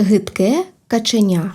Гидке каченя.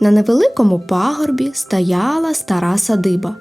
На невеликому пагорбі стояла стара садиба,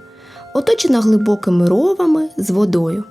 оточена глибокими ровами з водою.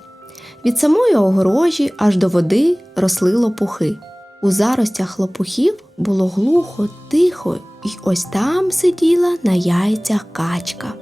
Від самої огорожі аж до води росли лопухи. У заростях лопухів було глухо, тихо, і ось там сиділа на яйцях качка.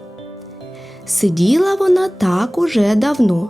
Сиділа вона так уже давно,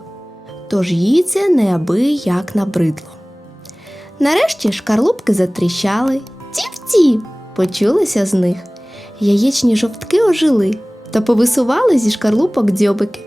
тож їй це неабияк набридло. Нарешті шкарлупки затріщали. Тіп-тіп! почулися з них. Яєчні жовтки ожили та повисували зі шкарлупок дзьобики.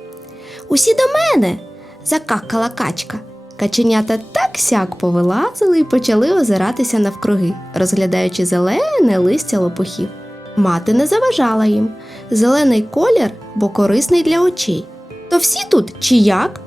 Усі до мене. закакала качка. Каченята так сяк повилазили і почали озиратися навкруги, розглядаючи зелене листя лопухів. Мати не заважала їм. Зелений колір, бо корисний для очей. То всі тут чи як?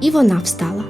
І вона встала.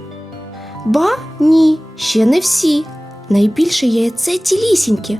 Ба, ні, ще не всі. Найбільше яйце цілісіньке.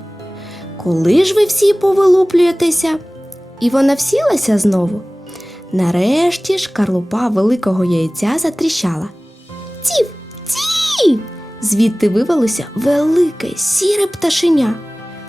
Коли ж ви всі повилуплюєтеся? І вона всілася знову. Нарешті шкарлупа великого яйця затріщала. Ців, ців! Звідти вивелося велике сіре пташеня.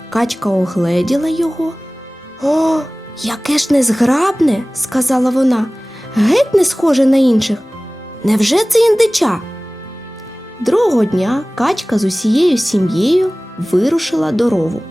Качка огледіла його. О, яке ж незграбне, сказала вона, геть не схоже на інших. Невже це індича? Другого дня качка з усією сім'єю вирушила до рову.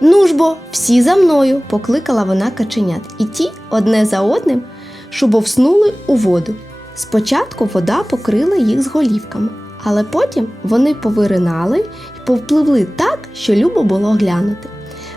Ну ж бо, всі за мною, покликала вона каченят, і ті одне за одним шубовснули у воду. Спочатку вода покрила їх з голівками, але потім вони повиринали і повпливли так, що любо було глянути.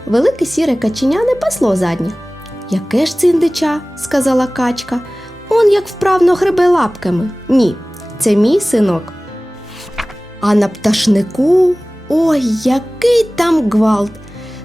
Велике сіре каченя не пасло задніх. Яке ж це індича? сказала качка. Он як вправно гребе лапками. Ні, це мій синок. А на пташнику ой, який там гвалт!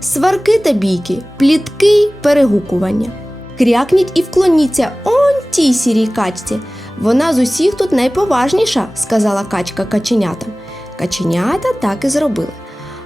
Сварки та бійки, плітки й перегукування. Крякніть і вклоніться он тій сірій качці. Вона з усіх тут найповажніша, сказала качка каченятам. Каченята так і зробили.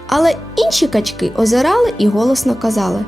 Але інші качки озирали і голосно казали: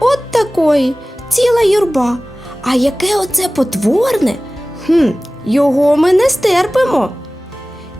От такої, ціла юрба. А яке оце потворне? Хм, його ми не стерпимо.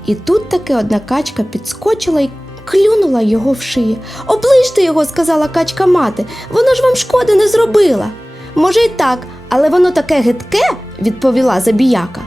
І тут таки одна качка підскочила і клюнула його в шиї. Оближте його, сказала качка мати, воно ж вам шкоди не зробила. Може, й так, але воно таке гидке, відповіла забіяка.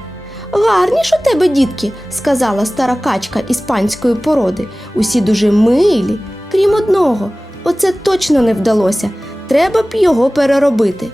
Гарні ж у тебе, дітки, сказала стара качка іспанської породи. Усі дуже милі, крім одного. Оце точно не вдалося. Треба б його переробити.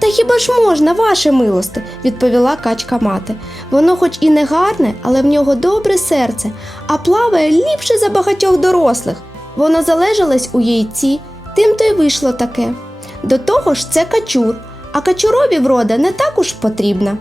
Та хіба ж можна, ваше милосте, відповіла качка мати. Воно хоч і не гарне, але в нього добре серце, а плаває ліпше за багатьох дорослих. Воно залежалось у яйці, тим то й вийшло таке. До того ж, це качур, а качурові врода не так уж потрібна.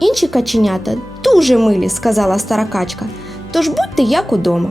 Інші каченята дуже милі, сказала стара качка, тож будьте як удома.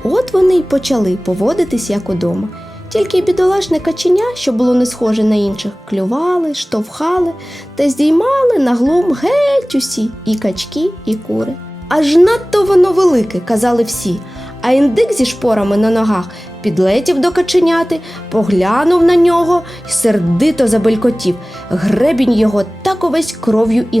От вони й почали поводитись як удома. Тільки бідолашне каченя, що було не схоже на інших, клювали, штовхали та здіймали на глум геть усі і качки, і кури. Аж надто воно велике, казали всі, а індик зі шпорами на ногах підлетів до каченяти, поглянув на нього й сердито забелькотів. Гребінь його так увесь кров'ю і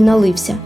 налився.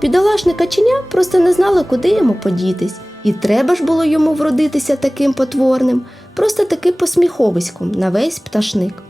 Бідолашне каченя просто не знало, куди йому подітись, і треба ж було йому вродитися таким потворним, просто таки посміховиськом на весь пташник.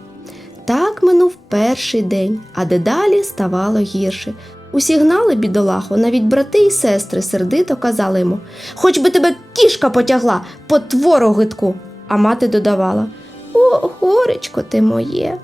Так минув перший день, а дедалі ставало гірше. Усі гнали бідолаху, навіть брати і сестри сердито казали йому Хоч би тебе кішка потягла, потвору гидку. А мати додавала О, горечко ти моє.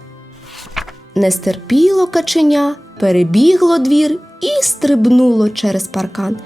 Не стерпіло каченя, перебігло двір і стрибнуло через паркан.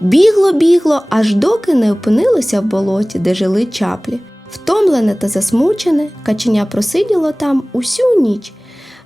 Бігло, бігло, аж доки не опинилося в болоті, де жили чаплі. Втомлене та засмучене, каченя просиділо там усю ніч.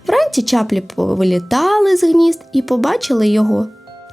Вранці чаплі повилітали з гнізд і побачили його.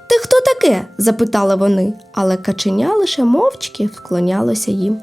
Ти хто таке? запитали вони, але каченя лише мовчки вклонялося їм.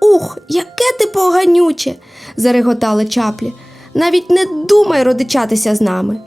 Ух, яке ти поганюче, зареготали чаплі. Навіть не думай родичатися з нами.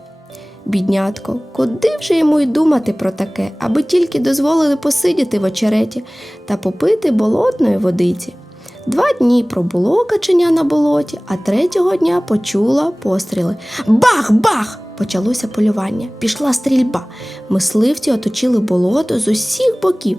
Біднятко, куди вже йому й думати про таке, аби тільки дозволили посидіти в очереті та попити болотної водиці. Два дні пробуло каченя на болоті, а третього дня почула постріли. Бах, бах! Почалося полювання, пішла стрільба. Мисливці оточили болото з усіх боків,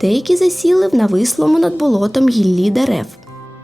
деякі засіли в навислому над болотом гіллі дерев.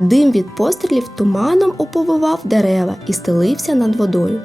Дим від пострілів туманом оповивав дерева і стелився над водою.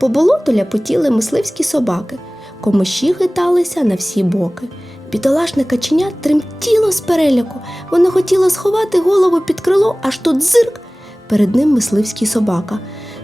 По болоту ляпотіли мисливські собаки, комиші хиталися на всі боки. Бідолашне каченя тремтіло з переляку. Воно хотіло сховати голову під крило, аж тут зирк. Перед ним мисливський собака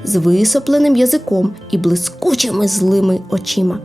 з висопленим язиком і блискучими злими очима.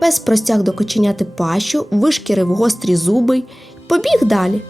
Пес простяг до коченяти пащу, вишкірив гострі зуби й побіг далі.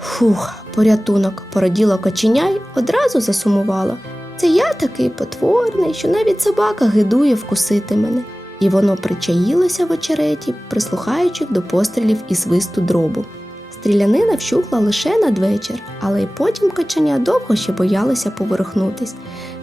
Фух, порятунок, породіло коченя й одразу засумувало. Це я такий потворний, що навіть собака гидує вкусити мене. І воно причаїлося в очереті, прислухаючи до пострілів і свисту дробу. Стрілянина вщухла лише надвечір, але й потім каченя довго ще боялося поворухнутись.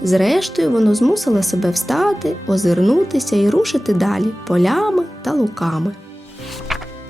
Зрештою, воно змусило себе встати, озирнутися і рушити далі полями та луками.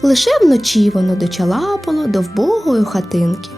Лише вночі воно дочалапало до вбогої хатинки.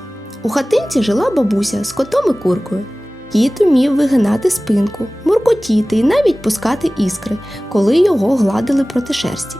У хатинці жила бабуся з котом і куркою. Кіт умів вигинати спинку, муркотіти і навіть пускати іскри, коли його гладили проти шерсті.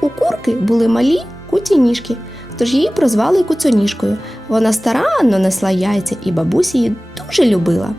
У курки були малі куці ніжки, тож її прозвали куцоніжкою. Вона старанно несла яйця, і бабуся її дуже любила.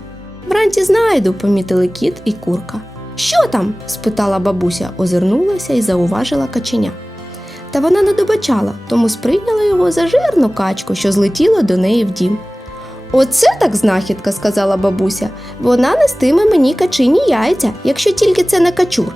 Вранці знайду, помітили кіт і курка. Що там? спитала бабуся, озирнулася і зауважила каченя. Та вона не добачала, тому сприйняла його за жирну качку, що злетіла до неї в дім. Оце так знахідка, сказала бабуся. Вона нестиме мені качині яйця, якщо тільки це не качур.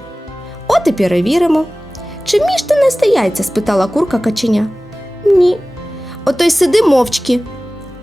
От і перевіримо. Чи вмієш ти нести яйця? спитала курка каченя. Ні. Ото й сиди мовчки.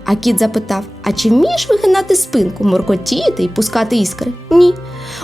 А кіт запитав: А чи вмієш вигинати спинку, моркотіти і пускати іскри? Ні.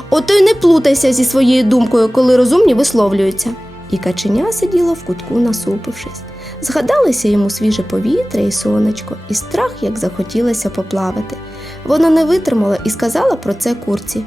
Ото й не плутайся зі своєю думкою, коли розумні висловлюються. І каченя сиділо в кутку, насупившись. Згадалося йому свіже повітря і сонечко, і страх, як захотілося поплавати. Вона не витримала і сказала про це курці.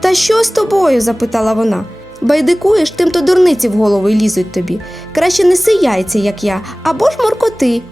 Та що з тобою? запитала вона. Байдикуєш, тим то дурниці в голову лізуть тобі. Краще неси яйця, як я, або ж моркоти.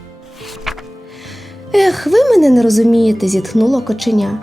Ех, ви мене не розумієте, зітхнуло коченя.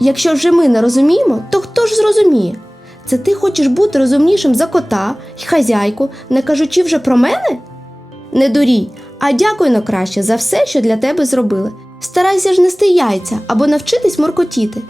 Якщо вже ми не розуміємо, то хто ж зрозуміє? Це ти хочеш бути розумнішим за кота й хазяйку, не кажучи вже про мене? Не дурій, а дякуй на краще за все, що для тебе зробили. Старайся ж нести яйця або навчитись моркотіти.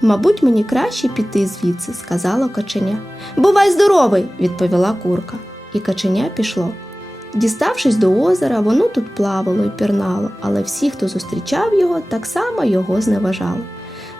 Мабуть, мені краще піти звідси, сказала каченя. Бувай здоровий, відповіла курка, і каченя пішло. Діставшись до озера, воно тут плавало і пірнало, але всі, хто зустрічав його, так само його зневажали.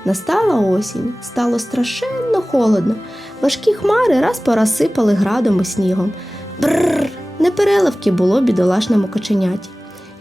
Настала осінь, стало страшенно холодно. Важкі хмари раз по раз сипали градом і снігом. Бррр, непереливки було бідолашному каченяті.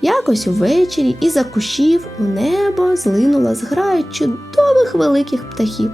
Якось увечері із-за кущів у небо злинула зграя чудових великих птахів.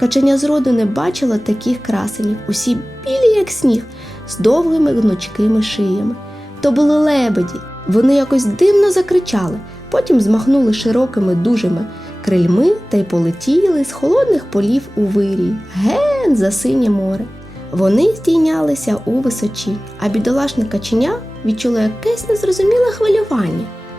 Каченя зроду не бачила таких красенів, усі білі, як сніг, з довгими гнучкими шиями. То були лебеді. Вони якось дивно закричали, потім змахнули широкими дужими крильми та й полетіли з холодних полів у вирій, ген за синє море. Вони здійнялися у височі, а бідолашне каченя відчуло якесь незрозуміле хвилювання.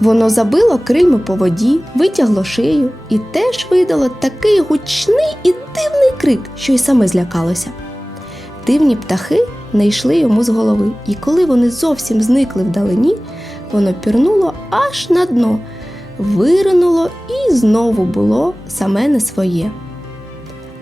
Воно забило крильми по воді, витягло шию і теж видало такий гучний і дивний крик, що й саме злякалося. Дивні птахи не йшли йому з голови, і коли вони зовсім зникли вдалині, воно пірнуло аж на дно, виринуло і знову було саме не своє.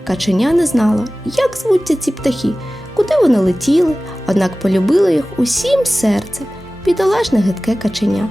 Каченя не знала, як звуться ці птахи, куди вони летіли, однак полюбила їх усім серцем, бідолашне гидке каченя.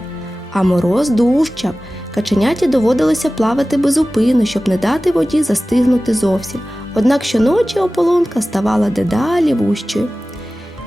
А мороз дужчав. Каченяті доводилося плавати безупину, щоб не дати воді застигнути зовсім. Однак щоночі ополонка ставала дедалі вущою.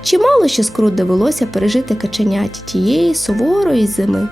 Чимало ще скрут довелося пережити каченяті тієї суворої зими.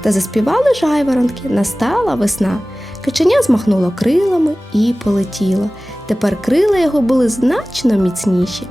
Та заспівали жайворонки, настала весна. Каченя змахнуло крилами і полетіло. Тепер крила його були значно міцніші.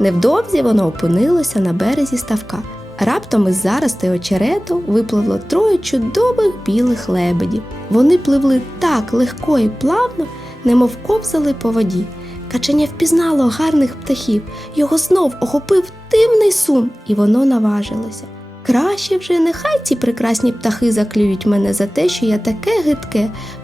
Невдовзі воно опинилося на березі ставка. Раптом із зарости очерету випливло троє чудових білих лебедів. Вони пливли так легко і плавно, немов ковзали по воді. Каченя впізнало гарних птахів, його знов охопив дивний сум, і воно наважилося. Краще вже нехай ці прекрасні птахи заклюють мене за те, що я таке гидке,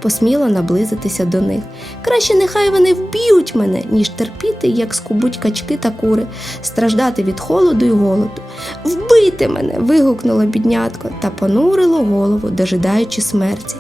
посміла наблизитися до них. Краще нехай вони вб'ють мене, ніж терпіти, як скубуть качки та кури, страждати від холоду й голоду. Вбийте мене. вигукнуло біднятко та понурило голову, дожидаючи смерті.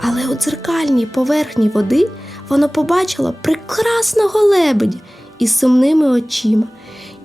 Але у дзеркальній поверхні води воно побачило прекрасного лебедя із сумними очима.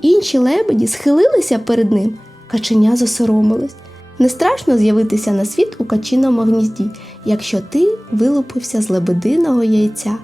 Інші лебеді схилилися перед ним. Каченя засоромилось. Не страшно з'явитися на світ у качиному гнізді, якщо ти вилупився з лебединого яйця.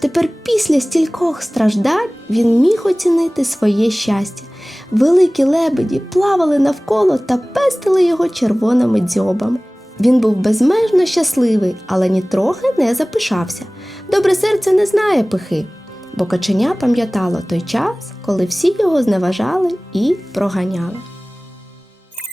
Тепер після стількох страждань він міг оцінити своє щастя. Великі лебеді плавали навколо та пестили його червоними дзьобами. Він був безмежно щасливий, але нітрохи не запишався. Добре серце не знає пихи, бо каченя пам'ятало той час, коли всі його зневажали і проганяли.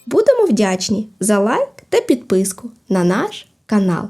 Будемо вдячні за лайк та підписку на наш канал.